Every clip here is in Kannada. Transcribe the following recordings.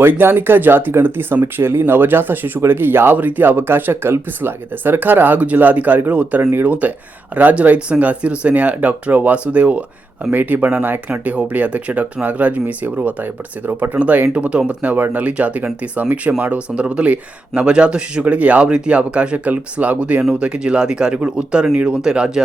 ವೈಜ್ಞಾನಿಕ ಜಾತಿ ಗಣತಿ ಸಮೀಕ್ಷೆಯಲ್ಲಿ ನವಜಾತ ಶಿಶುಗಳಿಗೆ ಯಾವ ರೀತಿ ಅವಕಾಶ ಕಲ್ಪಿಸಲಾಗಿದೆ? ಸರ್ಕಾರ ಹಾಗೂ ಜಿಲ್ಲಾಧಿಕಾರಿಗಳು ಉತ್ತರ ನೀಡುವಂತೆ ರಾಜ್ಯ ರೈತ ಸಂಘ ಹಸಿರು ಸೇನೆಯ ಡಾಕ್ಟರ್ ವಾಸುದೇವ್ ಮೇಟಿಬಣ ನಾಯಕನಹಟ್ಟಿ ಹೋಬಳಿ ಅಧ್ಯಕ್ಷ ಡಾಕ್ಟರ್ ನಾಗರಾಜ್ ಮೀಸಿ ಅವರು ಒತ್ತಾಯಪಡಿಸಿದರು ಪಟ್ಟಣದ ಎಂಟು ಮತ್ತು ಒಂಬತ್ತನೇ ವಾರ್ಡ್ನಲ್ಲಿ ಜಾತಿ ಗಣತಿ ಸಮೀಕ್ಷೆ ಮಾಡುವ ಸಂದರ್ಭದಲ್ಲಿ ನವಜಾತ ಶಿಶುಗಳಿಗೆ ಯಾವ ರೀತಿಯ ಅವಕಾಶ ಕಲ್ಪಿಸಲಾಗುವುದು ಎನ್ನುವುದಕ್ಕೆ ಜಿಲ್ಲಾಧಿಕಾರಿಗಳು ಉತ್ತರ ನೀಡುವಂತೆ ರಾಜ್ಯ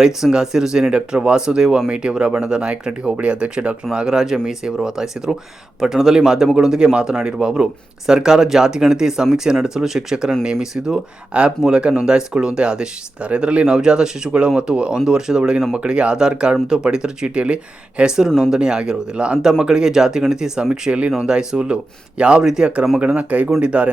ರೈತ ಸಂಘ ಹಸಿರು ಸೇನೆ ಡಾಕ್ಟರ್ ವಾಸುದೇವ ಮೇಟಿ ಅವರ ಬಣ್ಣದ ನಾಯಕನಹಟ್ಟಿ ಹೋಬಳಿ ಅಧ್ಯಕ್ಷ ಡಾಕ್ಟರ್ ನಾಗರಾಜ ಮೀಸಿ ಅವರು ಒತ್ತಾಯಿಸಿದರು. ಪಟ್ಟಣದಲ್ಲಿ ಮಾಧ್ಯಮಗಳೊಂದಿಗೆ ಮಾತನಾಡಿರುವ ಅವರು, ಸರ್ಕಾರ ಜಾತಿ ಗಣತಿ ಸಮೀಕ್ಷೆ ನಡೆಸಲು ಶಿಕ್ಷಕರನ್ನು ನೇಮಿಸಿದ್ದು, ಆ್ಯಪ್ ಮೂಲಕ ನೋಂದಾಯಿಸಿಕೊಳ್ಳುವಂತೆ ಆದೇಶಿಸಿದ್ದಾರೆ. ಇದರಲ್ಲಿ ನವಜಾತ ಶಿಶುಗಳು ಮತ್ತು ಒಂದು ವರ್ಷದ ಒಳಗಿನ ಮಕ್ಕಳಿಗೆ ಆಧಾರ್ ಕಾರ್ಡ್ ಮತ್ತು ಪಡಿತರ ಚೀಟಿಯಲ್ಲಿ ಹೆಸರು ನೋಂದಣಿ ಆಗಿರುವುದಿಲ್ಲ. ಅಂಥ ಮಕ್ಕಳಿಗೆ ಜಾತಿ ಗಣತಿ ಸಮೀಕ್ಷೆಯಲ್ಲಿ ನೋಂದಾಯಿಸಲು ಯಾವ ರೀತಿಯ ಕ್ರಮಗಳನ್ನು ಕೈಗೊಂಡಿದ್ದಾರೆ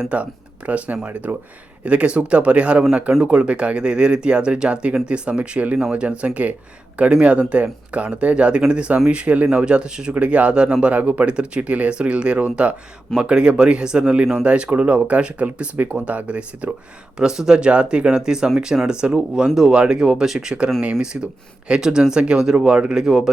ಅಂತ ಪ್ರಶ್ನೆ ಮಾಡಿದರು. ಇದಕ್ಕೆ ಸೂಕ್ತ ಪರಿಹಾರವನ್ನು ಕಂಡುಕೊಳ್ಬೇಕಾಗಿದೆ. ಇದೇ ರೀತಿ ಜಾತಿ ಗಣತಿ ಸಮೀಕ್ಷೆಯಲ್ಲಿ ನಮ್ಮ ಜನಸಂಖ್ಯೆ ಕಡಿಮೆ ಆದಂತೆ ಕಾಣುತ್ತೆ. ಜಾತಿ ಗಣತಿ ಸಮೀಕ್ಷೆಯಲ್ಲಿ ನವಜಾತ ಶಿಶುಗಳಿಗೆ ಆಧಾರ್ ನಂಬರ್ ಹಾಗೂ ಪಡಿತರ ಚೀಟಿಯಲ್ಲಿ ಹೆಸರು ಇಲ್ಲದೇ ಇರುವಂಥ ಮಕ್ಕಳಿಗೆ ಬರೀ ಹೆಸರಿನಲ್ಲಿ ನೋಂದಾಯಿಸಿಕೊಳ್ಳಲು ಅವಕಾಶ ಕಲ್ಪಿಸಬೇಕು ಅಂತ ಆಗ್ರಹಿಸಿದರು. ಪ್ರಸ್ತುತ ಜಾತಿ ಗಣತಿ ಸಮೀಕ್ಷೆ ನಡೆಸಲು ಒಂದು ವಾರ್ಡ್ಗೆ ಒಬ್ಬ ಶಿಕ್ಷಕರನ್ನು ನೇಮಿಸಿದ್ದು. ಹೆಚ್ಚು ಜನಸಂಖ್ಯೆ ಹೊಂದಿರುವ ವಾರ್ಡ್ಗಳಿಗೆ ಒಬ್ಬ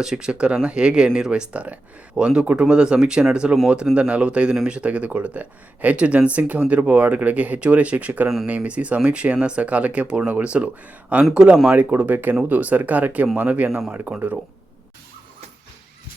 ಶಿಕ್ಷಕರನ್ನು ಹೇಗೆ ನಿರ್ವಹಿಸ್ತಾರೆ? ಒಂದು ಕುಟುಂಬದ ಸಮೀಕ್ಷೆ ನಡೆಸಲು ಮೂವತ್ತರಿಂದ ನಲವತ್ತೈದು ನಿಮಿಷ ತೆಗೆದುಕೊಳ್ಳುತ್ತೆ. ಹೆಚ್ಚು ಜನಸಂಖ್ಯೆ ಹೊಂದಿರುವ ವಾರ್ಡ್ಗಳಿಗೆ ಹೆಚ್ಚುವರಿ ಶಿಕ್ಷಕರನ್ನು ನೇಮಿಸಿ ಸಮೀಕ್ಷೆಯನ್ನು ಸಕಾಲಕ್ಕೆ ಪೂರ್ಣಗೊಳಿಸಲು ಅನುಕೂಲ ಮಾಡಿಕೊಡಬೇಕೆನ್ನುವುದು ಸರ್ಕಾರಕ್ಕೆ ಮನವಿಯನ್ನು ಮಾಡಿಕೊಂಡರು.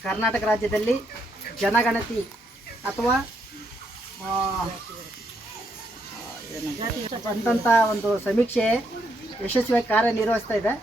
ಕರ್ನಾಟಕ ರಾಜ್ಯದಲ್ಲಿ ಜನಗಣತಿ ಅಥವಾ ಬಂದಂಥ ಒಂದು ಸಮೀಕ್ಷೆ ಯಶಸ್ವಿಯಾಗಿ ಕಾರ್ಯನಿರ್ವಹಿಸ್ತಾ ಇದೆ.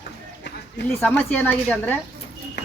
ಇಲ್ಲಿ ಸಮಸ್ಯೆ ಏನಾಗಿದೆ ಅಂದರೆ,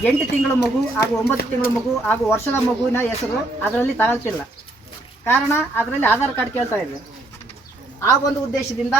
ಎಂಟು ತಿಂಗಳ ಮಗು ಹಾಗೂ ಒಂಬತ್ತು ತಿಂಗಳ ಮಗು ಹಾಗೂ ವರ್ಷದ ಮಗುವಿನ ಹೆಸರು ಅದರಲ್ಲಿ ತಗೊಳ್ತಿಲ್ಲ ಕಾರಣ, ಅದರಲ್ಲಿ ಆಧಾರ್ ಕಾರ್ಡ್ ಕೇಳ್ತಾ ಇದೆ. ಆ ಒಂದು ಉದ್ದೇಶದಿಂದ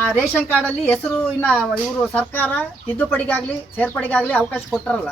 ಆ ರೇಷನ್ ಕಾರ್ಡಲ್ಲಿ ಹೆಸರು ಇನ್ನು ಇವರು ಸರ್ಕಾರ ತಿದ್ದುಪಡಿಗಾಗಲಿ, ಸೇರ್ಪಡೆಗಾಗಲಿ ಅವಕಾಶ ಕೊಟ್ಟರಲ್ಲ.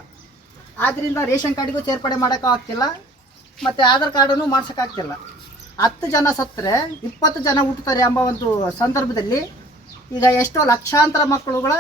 ಆದ್ದರಿಂದ ರೇಷನ್ ಕಾರ್ಡಿಗೂ ಸೇರ್ಪಡೆ ಮಾಡೋಕ್ಕೂ ಆಗ್ತಿಲ್ಲ, ಮತ್ತು ಆಧಾರ್ ಕಾರ್ಡನ್ನು ಮಾಡ್ಸೋಕ್ಕಾಗ್ತಿಲ್ಲ ಹತ್ತು ಜನ ಸತ್ತರೆ, ಇಪ್ಪತ್ತು ಜನ ಹುಟ್ಟುತ್ತಾರೆ ಎಂಬ ಒಂದು ಸಂದರ್ಭದಲ್ಲಿ ಈಗ ಎಷ್ಟೋ ಲಕ್ಷಾಂತರ ಮಕ್ಕಳುಗಳ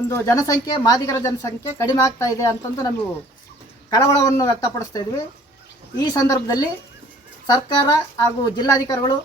ಒಂದು ಜನಸಂಖ್ಯೆ, ಮಾದಿಗರ ಜನಸಂಖ್ಯೆ ಕಡಿಮೆ ಆಗ್ತಾ ಇದೆ ಅಂತಂದು ನಾವು ಕಳವಳವನ್ನು ವ್ಯಕ್ತಪಡಿಸ್ತಾ ಇದ್ವಿ. ಈ ಸಂದರ್ಭದಲ್ಲಿ ಸರ್ಕಾರ ಹಾಗೂ ಜಿಲ್ಲಾಧಿಕಾರಿಗಳು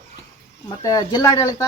ಮತ್ತು ಜಿಲ್ಲಾಡಳಿತ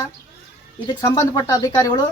ಇದಕ್ಕೆ ಸಂಬಂಧಪಟ್ಟ ಅಧಿಕಾರಿಗಳು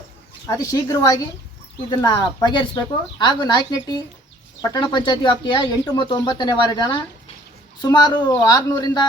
ಅತಿ ಶೀಘ್ರವಾಗಿ ಇದನ್ನು ಬಗೆಹರಿಸಬೇಕು ಹಾಗೂ ನಾಯಕನಟ್ಟಿ ಪಟ್ಟಣ ಪಂಚಾಯತಿ ವ್ಯಾಪ್ತಿಯ ಎಂಟು ಮತ್ತು ಒಂಬತ್ತನೇ ವಾರ್ಡಿನ ಸುಮಾರು ಆರುನೂರಿಂದ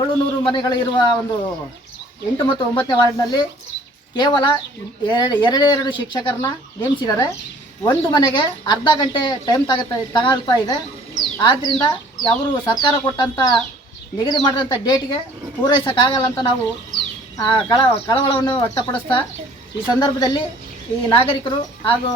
ಏಳುನೂರು ಮನೆಗಳಿರುವ ಒಂದು ಎಂಟು ಮತ್ತು ಒಂಬತ್ತನೇ ವಾರ್ಡ್ನಲ್ಲಿ ಕೇವಲ ಎರಡು, ಎರಡೇ ಎರಡು ಶಿಕ್ಷಕರನ್ನ ನೇಮಿಸಿದ್ದಾರೆ. ಒಂದು ಮನೆಗೆ ಅರ್ಧ ಗಂಟೆ ಟೈಮ್ ತಗತಾ ತಗೊಳ್ತಾ ಇದೆ. ಆದ್ದರಿಂದ ಅವರು ಸರ್ಕಾರ ಕೊಟ್ಟಂಥ ನಿಗದಿ ಮಾಡಿದಂಥ ಡೇಟ್ಗೆ ಪೂರೈಸೋಕ್ಕಾಗಲ್ಲ ಅಂತ ನಾವು ಆ, ಕಳ ಕಳವಳವನ್ನು ವ್ಯಕ್ತಪಡಿಸ್ತಾ ಈ ಸಂದರ್ಭದಲ್ಲಿ ಈ ನಾಗರಿಕರು ಹಾಗೂ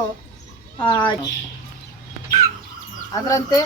ಅದರಂತೆ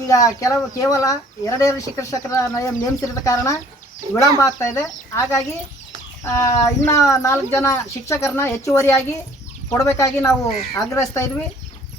ಈಗ ಕೆಲವು ಕೇವಲ ಎರಡೆರಡು ಶಿಕ್ಷಕರ ನೇಮಿಸಿರದ ಕಾರಣ ವಿಳಂಬ ಆಗ್ತಾ ಇದೆ. ಹಾಗಾಗಿ ಇನ್ನ ಇನ್ನು ನಾಲ್ಕು ಜನ ಶಿಕ್ಷಕರನ್ನ ಹೆಚ್ಚುವರಿಯಾಗಿ ಕೊಡಬೇಕಾಗಿ ನಾವು ಆಗ್ರಹಿಸ್ತಾ ಇದ್ವಿ.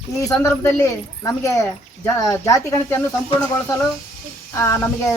ಈ ಸಂದರ್ಭದಲ್ಲಿ ನಮಗೆ ಜಾತಿ ಗಣತಿಯನ್ನು ಸಂಪೂರ್ಣಗೊಳಿಸಲು ನಮಗೆ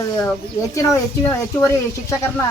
ಹೆಚ್ಚಿನ ಹೆಚ್ಚು ಹೆಚ್ಚುವರಿ ಶಿಕ್ಷಕರನ್ನ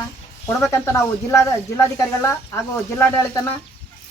ಕೊಡಬೇಕಂತ ನಾವು ಜಿಲ್ಲಾ ಜಿಲ್ಲಾಧಿಕಾರಿಗಳ ಹಾಗೂ ಜಿಲ್ಲಾಡಳಿತನ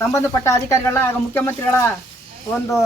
ಸಂಬಂಧಪಟ್ಟ ಅಧಿಕಾರಿಗಳ ಹಾಗೂ ಮುಖ್ಯಮಂತ್ರಿಗಳ ಒಂದು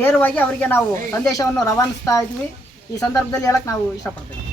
ನೇರವಾಗಿ ಅವರಿಗೆ ನಾವು ಸಂದೇಶವನ್ನು ರವಾನಿಸ್ತಾ ಇದ್ವಿ. ಈ ಸಂದರ್ಭದಲ್ಲಿ ಹೇಳಕ್ಕೆ ನಾವು ಇಷ್ಟಪಡ್ತೀವಿ.